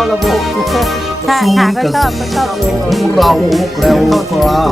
เข้าระบบเข้าระบบค่ะค่ะก็ชอบก็ชอบอยู่ของเราแกล้วกล้า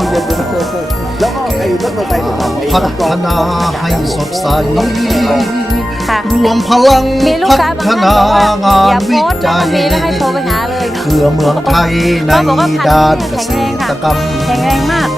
แล้วก็ไอ้รถมอเตอร์ไซค์ที่ทำไอ้พัฒนาให้สดใสค่ะรวมพลังมีลูกพัค้าบางฒท่านนาบอกว่างาอนย่าโพวิสต์นะจัยมันมีแล้วให้โทรไปหาเลยเพื่อเมืองไทยในเขาบอกว่าพันธุ์ด้านเกแข็งษแรงค่ะตรกรรมแข็งแรงมาก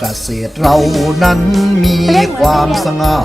เกษตรเรานั้นมีความสง่า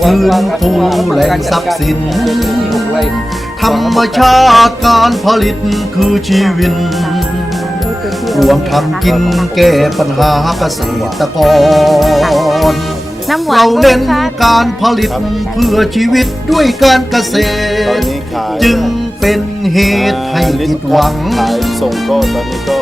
ฟื้นฟูแหล่งทรัพย์สิน ธรรมชาติการผลิตคือชีวิตรวมทำกินแก้ปัญหาเกษตรกรน้ำหวานเราเน้นก็ลูค้การผลิตเพื่อชีวิตด้วยการเกษตอนตรนี้ขายจึงเป็นเหตุให้ผิดหวังขายส่งก็ตอนนี้ก็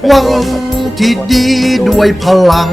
แปดหวังร้อยครับที่ดีด้วยพลัง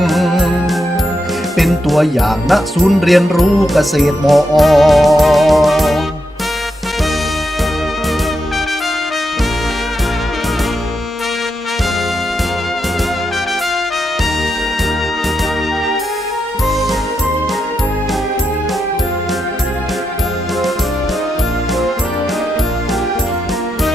เป็นตัวอย่างณศูนย์เรียนรู้เกษตรมอ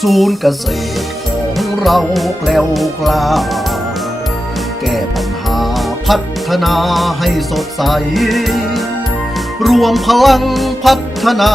ศูนย์เกษตรของเราแกล้วกล้าแก้ปัญหา พัฒนาให้สดใส รวมพลังพัฒนา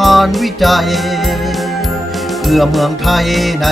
งานวิจัย เพื่อเมืองไทยใน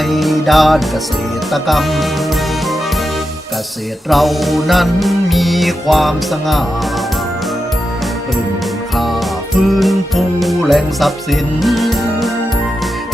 ด้านเกษตรกรรม เกษตรเรานั้นมีความสง่าพึ่งค่าฟื้นฟูแหล่งทรัพย์สิน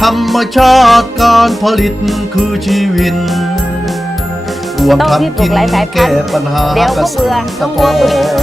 ธรรมชาติการผลิตคือชีวิต วมต้องที่ทำปลูกิกนหลายสายพันธุ์แก้ปัญหาเดี๋ยวเกก็ษเบื่อตต้รองกกลัวเบื่อร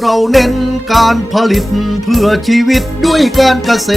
เราเน้นการผลิตเพื่อชีวิตด้วยการเกษ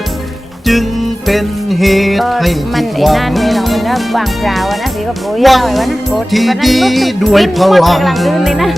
ตร จึงเป็นเหตุเออให้มัผินดไอ้หวันั่งนเลยเรามันนะวางเปล่าอะนะสีก็โปรยหวัยางวไว้วะนะโปรยที่วันนั้นดีรู้สึกด้วยกินพหมดลังกลางคืนเลยนะ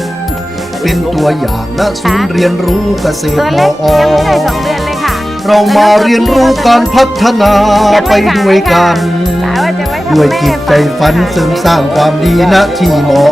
เป็นตัวอย่างณศูนย์เรียนรู้เกษตตัรวมเล็กอยังไม่ได้สองเดือนเลยค่ะเรามาเรียนรู้การพัฒนายังไปม่ขด้วยกันกะ ว่าจะไว้ทำด้วยแม่จิตใจฝันเสริมสร้างความดีณที่มอ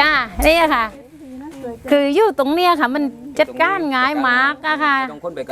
จ้าเนี่ยค่ะ คืออยู่ตรงเนี้ยค่ะ มันจัดการง่ายมากอะค่ะ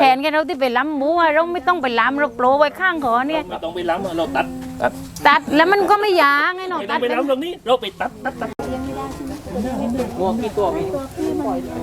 แทนแค่เราที่ไปล้ำหมูอะเราไม่ต้องไปล้ำเราโปรไว้ข้างขอเนี่ยเราต้องไปล้ำเราตัดตัดตัดแล้วมันก็ไม่ยางไงเนาะไม่ต้ตัอดงไปล้ำตรงนี้เราไปตัดตัดตัด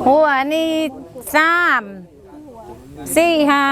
หัวนี่สามสี่ห้า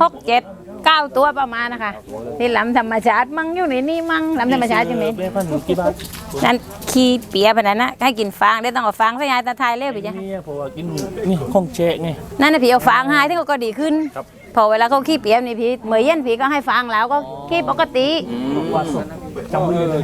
หกเจ็ด เก้าตัวประมาณนะคะที่ลำธรรมชาติมั่งอยู่ในนี่มั่งลำธรรมชาติใช่ไหมแม่พันธุ์กี่บาทนั่นขี้เปียพนันนะให้กินฟางได้ต้องเอาฟางใส่ยายตาไทยเร็วไปจ้ะนี่เพราะว่ากินนี่ข้องแช่ไงนั่นนะพี่เอาฟางให้ที่ก็ดีขึ้นครับพอเวลาเขาขี้เปียนี่พี่เมื่อเย็นพี่ก็ให้ฟางแล้วก็ขี้ปกติจำไว้เลย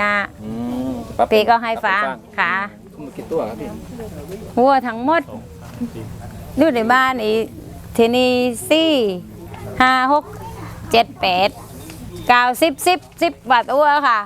ยาพี่ก็ให้ฟางค่ะหัวทั้งหมดอยู่ในบ้านอี ทีนี่สี่ห้าหกเจ็ดแปดเก้าสิบสิบสิบบาทตัวค่ะ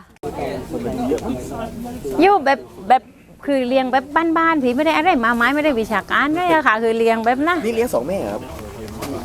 อยู่แบบแบบคือเลี้ยงแบบบ้านๆพี่ไม่ได้อะไรมาไม้ไม่ได้วิชาการเลยอะค่ะ คือเลี้ยงแบบนะนี่เลี้ยงสองแม่ครับ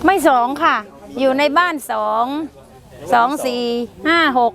ไม่สองค่ะ อยู่ในบ้านสองสองสี่ห้าหก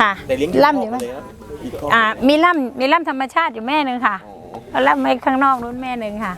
ค่ะแต่เลี้ยงล่ำอยู่ไหมเลยครับอีกครอบอ่ามีล่ำมีล่ำธรรมชาติอยู่แม่หนึ่งค่ะแล้วล่ำไว้ข้างนอกนู้นแม่หนึ่งค่ะ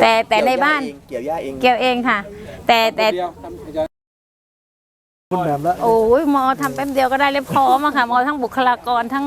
แต่แต่ในบ้าน เกี่ยวหญ้าเองเกี่ยวเองค่ะ แต่แต่คุณแบบละโอ้ยหมอทำแป๊บเดียวก็ได้เลยพร้อมอะค่ะหมอทั้งบุคลากรทั้ง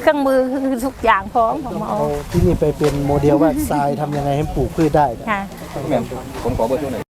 เครื่องมือคือทุกอย่างพร้อมของหมอเอาที่นี่ไปเป็นโมเดลว่าทรายทำยังไงให้ปลูกพืชได้ค่ะผมขอเบอร์โทรหน่อย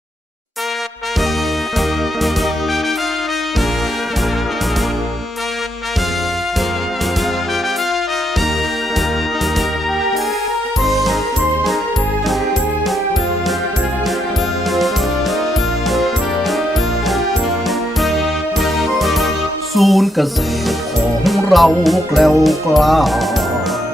ศูนย์เกษตรของเราแกล้วกล้า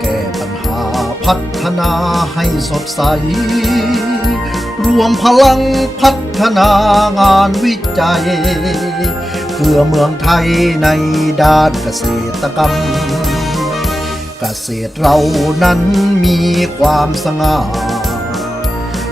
แก้ปัญหาพัฒนาให้สดใส รวมพลังพัฒนางานวิจัย เพื่อเมืองไทยในด้านเกษตรกรรม เกษตรเรานั้นมีความสง่า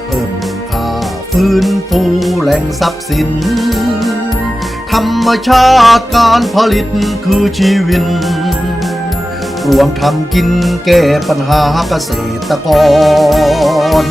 เพิ่มค่าฟื้นฟูแหล่งทรัพย์สิน รรมชาติการผลิตคือชีวิต รวมทำกินแก้ปัญหาเกษตรกร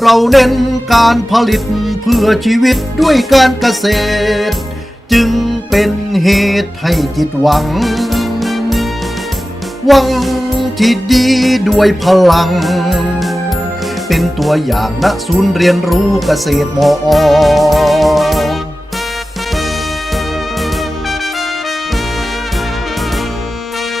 เราเน้นการผลิตเพื่อชีวิตด้วยการเกษตร จึงเป็นเหตุให้จิตหวัง หวังที่ดีด้วยพลัง เป็นตัวอย่างณศูนย์เรียนรู้เกษตรมอ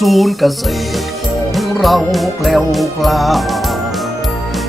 ศูนย์เกษตรของเราแกล้วกล้า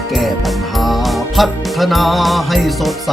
แก้ปัญหาพัฒนาให้สดใส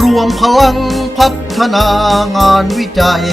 รวมพลังพัฒนางานวิจัย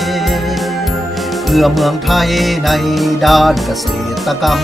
เพื่อเมืองไทยในด้านเกษตรกรรม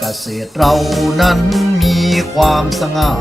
เกษตรเรานั้นมีความสง่า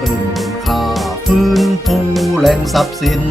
พึ่งค่าฟื้นฟูแหล่งทรัพย์สิน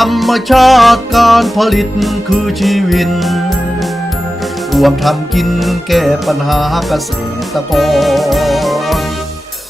ธรรมชาติการผลิตคือชีวิตรวมทำกินแก้ปัญหาเกษตรกร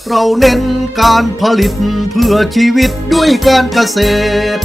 เราเน้นการผลิตเพื่อชีวิตด้วยการเกษตร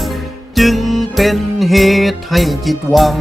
จึงเป็นเหตุให้จิตหวัง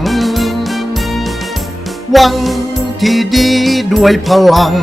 หวังที่ดีด้วยพลัง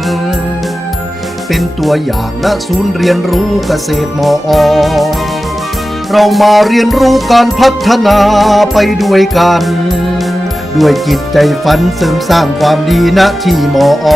เป็นตัวอย่างณศูนย์เรียนรู้เกษตรมอ เรามาเรียนรู้การพัฒนาไปด้วยกัน ด้วยจิตใจฝันเสริมสร้างความดีณที่มอ